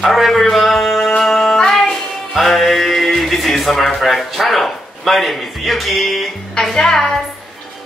Hello everyone! Hi! Hi! This is Samurai Flag channel. My name is Yuki. I'm Jazz.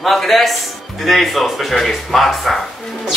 Mark, Today is our special guest, Mark さん。Mm. Mm-hmm.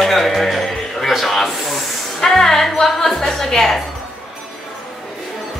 Yeah! Okay, okay. お願いします。And one more special guest.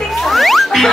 Big San. Big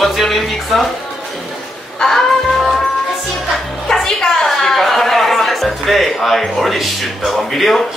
What's your name, Big Today I already shoot the one video.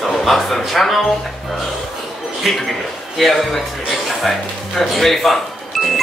So Mark さん channel, uh, big video. Yeah, we went to the big cafe. really fun.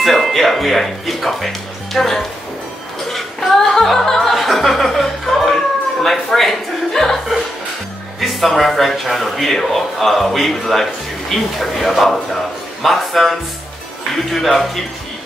So yeah, we are in big cafe. My friend. This Samurai Flag channel video, uh, we would like to interview about uh, Mark San's YouTube activity.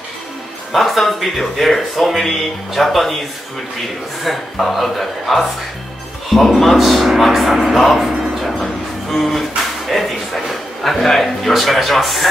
Mark San's video, there are so many Japanese food videos. uh, I would like to ask how much Mark San love Japanese food and things like that. Okay. よろしくお願いします。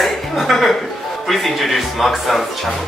Please introduce Mark San's channel.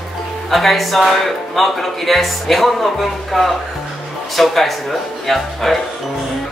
Okay, so マークロキです。日本の文化紹介する。やっぱり。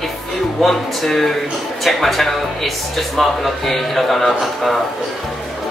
If you want to check my channel, it's just マークロキ、ひらがな、カタカ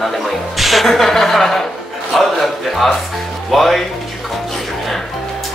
ナ、なんでもいいよ。I would like to ask why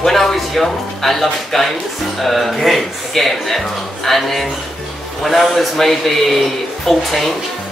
when I was young, I loved games. Um, games? Again, yeah. oh. And then when I was maybe 14,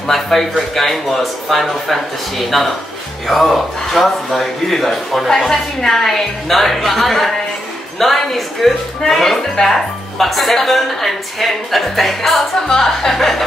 my favourite game was Final Fantasy Nana. Yo, just like, really like on Final Fantasy 9. 9, but 9 is good. 9 uh -huh. is uh-huh. the best. But 7 and 10 are the best. Oh, come on.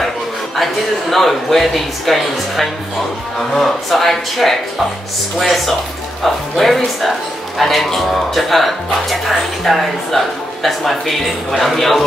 I didn't know where these games came from. Uh -huh. So I checked oh, Squaresoft. Oh, where is that? and then. Japan. Oh, Japan, that is like, that's my feeling when I'm young.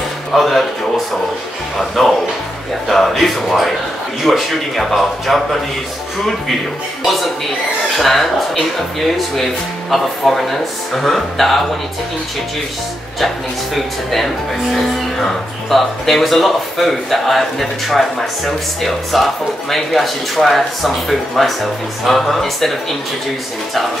I'd like to also uh, know yeah. the reason why you are shooting about Japanese food video. It wasn't the plan, interviews with other foreigners Uh-huh. that I wanted to introduce Japanese food to them. I see. Uh, But there was a lot of food that I've never tried myself still. So I thought maybe I should try some food myself instead, Uh-huh. instead of introducing to other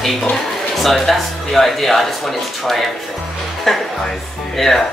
people. So that's the idea. I just wanted to try everything. I see. Yeah.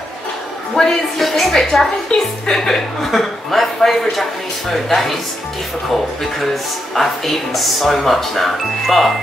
What is your favorite Japanese food? My favorite Japanese food, that is difficult because I've eaten so much now. But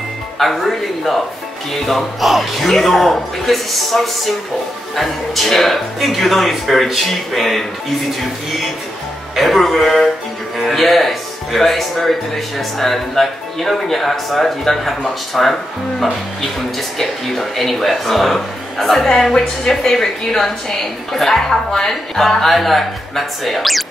I really love gyudon. Ah, gyudon. Because it's so simple and cheap. Yeah. I think gyudon is very cheap and easy to eat everywhere in Japan. Yes, Yes. but it's very delicious and like you know when you're outside you don't have much time, but you can just get gyudon anywhere. So Uh-huh. So it. then, which is your favorite gyudon chain? Because Okay. I have one. But Uh, I like Matsuya.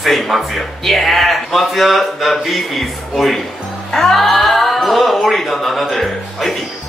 Say Matsuya. Yeah. Matsuya, the beef is oily. ah. More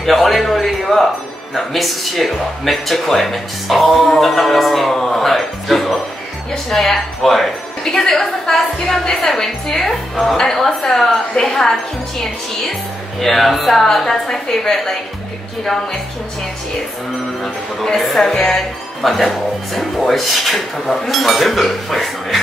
いや俺の理由はな味噌汁がめっちゃ濃いめっちゃ好あき。だったから好き。はい。じゃあ Yoshinoya. Why? Because it was the first gyudon place I went to, Uh-huh. and also they have kimchi and cheese. Yeah. So that's my favorite, like gyudon with kimchi and cheese. うんなるほど And ね it's so good. まあでも全部美味しいけどな。まあ全部うまいですよね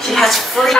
She has free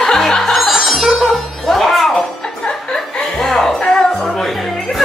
Wow. Oh, すごいね thanks.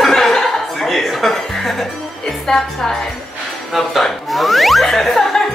すげえ it's nap time. ナップタイム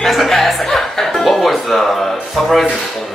That's okay, that's okay. What was the surprising point?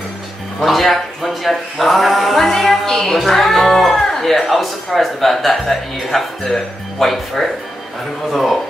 もんじやもんじやもんじやあ Monjayaki. Monjayaki. Ah. Yeah, I was surprised about that, that you have to wait for it. なるほど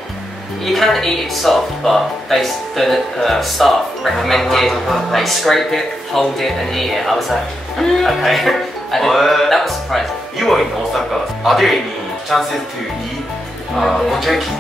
You can eat it soft, but they, the uh, staff recommended like scrape it, hold it, and eat it. I was like, okay. I didn't, that was surprising. You are in Osaka. are there any chances to eat uh, monjayaki?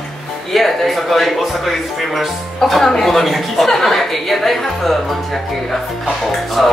Yeah, they, Osaka, they, Osaka is famous okonomiyaki. okonomiyaki. okonomiyaki. Yeah, they have a Montiaku couple. Ah, so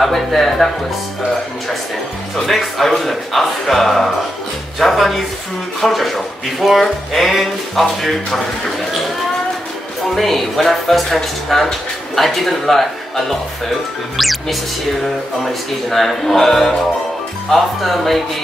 I went there. That was uh, interesting. So next, I would like to ask uh, Japanese food culture shock before and after coming to Japan for me, when I first came to Japan, I didn't like a lot of food. Mm -hmm. Miso shiru, omakisushi, and uh, oh. after maybe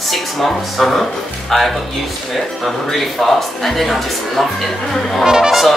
six months, Uh-huh. I got used to it Uh-huh. really fast, and then I just loved it. So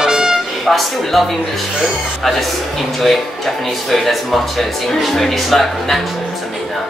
I still love English food. I just enjoy Japanese food as much as English food. It's like natural to me now.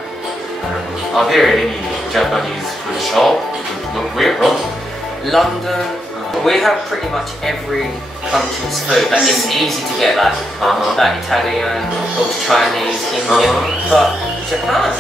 Are there any Japanese food shop? Look where from? London, We have pretty much every country's food. Like it's easy to get like Uh-huh. like Italian, those Chinese, Indian, Uh-huh. but Japan.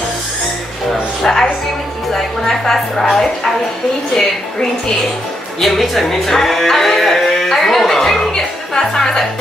But I agree with you. Like when I first arrived, I hated green tea. yeah, me too, me too. I, I remember, I remember drinking it for the first time. I was like,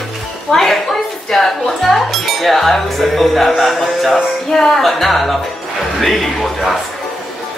why? Yeah. What is this dirt water? Yeah, I also thought that about hot sauce, Yeah. but now I love it. I really want to ask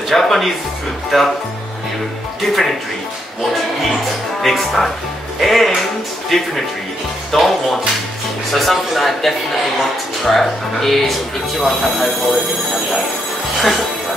the Japanese food that you definitely want to eat next time and definitely don't want to eat. So something I definitely want to try Uh-huh. is 一番高いボールに食べたい。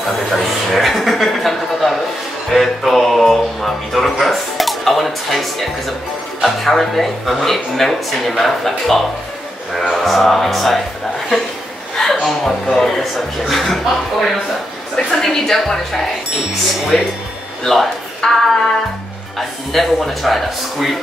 食べたいですね食べたことあるえっとまあミドルクラス I want to taste it because apparently Uh-huh. it melts in your mouth like butter. So I'm excited for that. oh my god, that's so cute. So it's something you don't want to try. Eat squid live. Ah, I never want to try that. Squid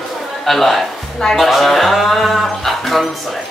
alive. Live. But I can't select.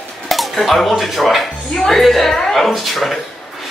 I want to try. You want really? to try? I want to try.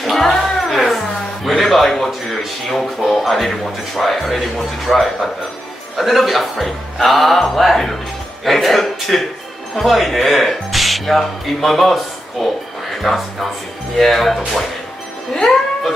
Yeah. Yes. Whenever I go to Shin-Okubo, I didn't want to try. I didn't want to try, but uh, a little be afraid. Ah, why? A little bit. Okay. 怖いね。いや、in my mouth こう、ダンスダンス。Yeah. ちょっと怖いね。Yeah,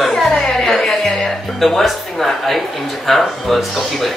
yeah, yeah, yeah, yeah, yeah. The worst thing I ate in Japan was gokiburi.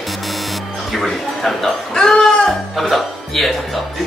Gokiburi. Tam dog. 食べた。 Ugh. 食べたいや、食べた。え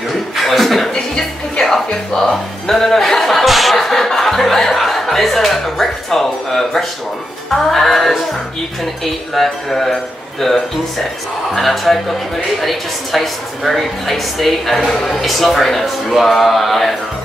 ギブリ美味しくない Did you just pick it off your floor? No, no, no. There's a, a reptile uh, restaurant, Ah. and you can eat like uh, the insects. And I tried gokiburi, and it just tastes very pasty, and it's not very nice. うわ Yeah, no.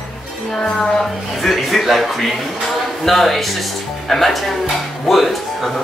No. Is it, is it like creamy? No, it's just imagine wood,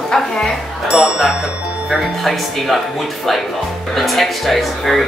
Okay. but like a very pasty, like wood flavour. The texture is very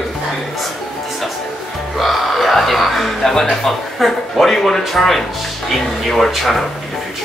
disgusting. Yeah, I did. That wasn't that fun. what do you want to change in your channel in the future?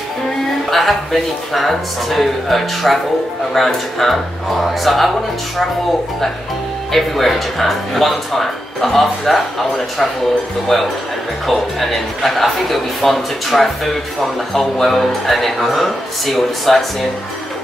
I have many plans to uh, travel around Japan. So I want to travel like everywhere in Japan one time. But after that, I want to travel the world and record. And then like I think it would be fun to try food from the whole world and then uh -huh. see all the sightseeing.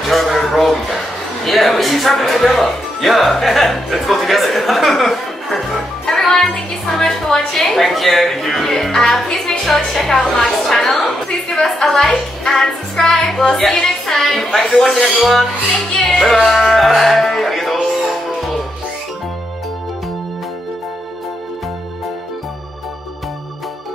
Do you remember Rogan? Yeah, we should travel together. Yeah, let's go together. Everyone, thank you so much for watching. Thank you. Thank you. Uh, please make sure to check out Mark's channel. Please give us a like and subscribe. We'll yeah. see you next time. Thanks for watching, everyone. Thank you. Bye bye.